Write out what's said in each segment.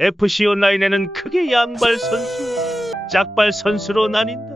FC 온라인에는 크게 양발 선수, 짝발 선수로 나뉜다.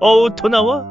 어우 토나와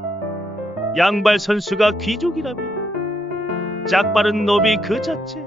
양발 선수가 귀족이라면 짝발은 노비 그 자체.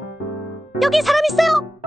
여기 사람 있어요.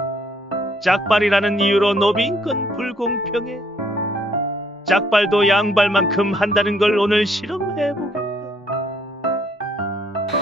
짝발이라는 이유로 노비인권 불공평해. 짝발도 양발만큼 한다는 걸 오늘 실험해보겠다.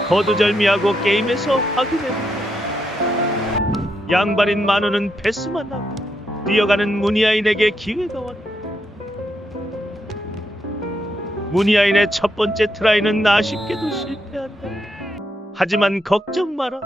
거두절미하고 게임에서 확인해보자. 양발인 만우는 패스만 하고 뛰어가는 무니아인에게 기회가 왔다. 무니아인의 첫 번째 트라이는 아쉽게도 실패한다. 하지만 걱정 마라.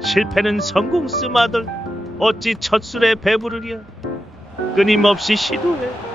실패는 성공 스마들. 어찌 첫 술에 배부르랴 끊임없이 시도해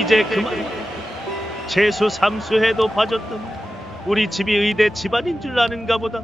이제 그만 재수 삼수해도 봐줬더니 우리 집이 의대 집안인 줄 아는가 보다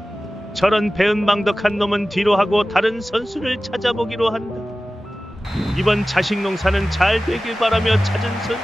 저런 배은망덕한 놈은 뒤로 하고 다른 선수를 찾아보기로 한다. 이번 자식 농사는 잘 되길 바라며 찾은 선수.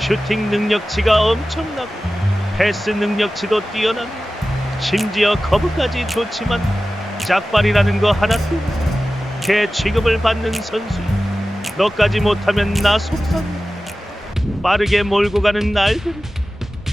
슈팅 능력치가 엄청나고 패스 능력치도 뛰어나며 심지어 커브까지 좋지만 짝발이라는 거 하나 때문에 개 취급을 받는 선수. 너까지 못하면 나 속상해. 빠르게 몰고 가는 날들을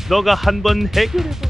너가 한번 해결해봐.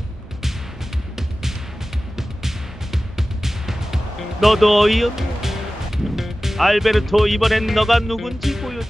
너도 어이없네. 알베르토 이번엔 너가 누군지 보여줘.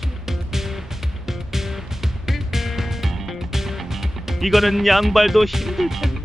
이거는 양발도 힘들 텐데.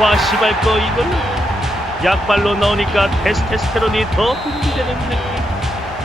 와 시발 거 이걸 약발로 넣으니까 테스테스테론이 더 분비되는 느낌.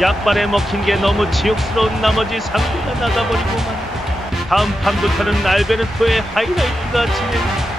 약발에 먹힌 게 너무 지옥스러운 나머지 상대가 나가버리고만. 다음 판부터는 알베르토의 하이라이트가 진행.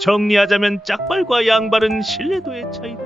정리하자면 짝발과 양발은 신뢰도의 차이다.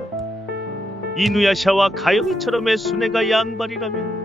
이누야샤와 가영이처럼의 순애가 양발이라면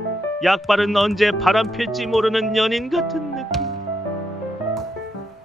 약발은 언제 바람 필지 모르는 연인 같은 느낌.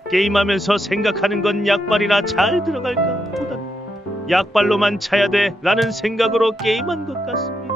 게임하면서 생각하는 건 약발이라 잘 들어갈까 보다는 약발로만 차야 돼 라는 생각으로 게임한 것 같습니다.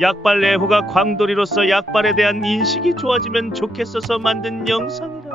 약발 내호가 광돌이로서 약발에 대한 인식이 좋아지면 좋겠어서 만든 영상이라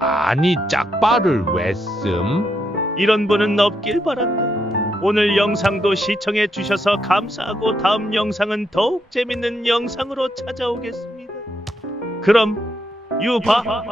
아니 짝발을 왜 씀? 이런 분은 없길 바란다. 오늘 영상도 시청해 주셔서 감사하고 다음 영상은 더욱 재밌는 영상으로 찾아오겠습니다. 그럼 유바.